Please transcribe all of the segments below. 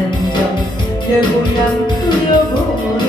평화한장 내 고향 그려보네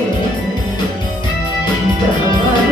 기다마도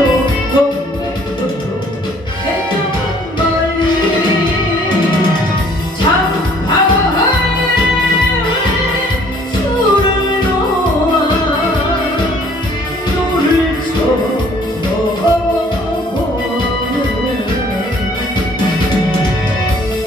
동백도 해적 멀리 장파에 술을 놓아 노를 쳐보는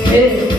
개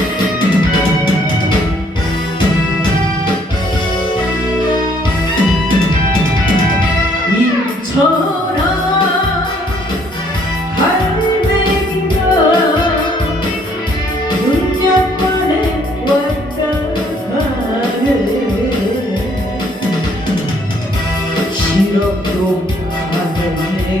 내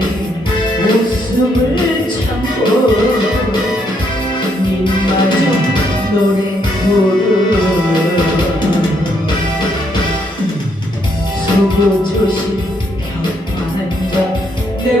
웃음을 참고 님마저 노래 부르 수고 조심 평화한자 내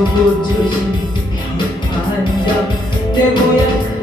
수고 조심 평안장 내 고향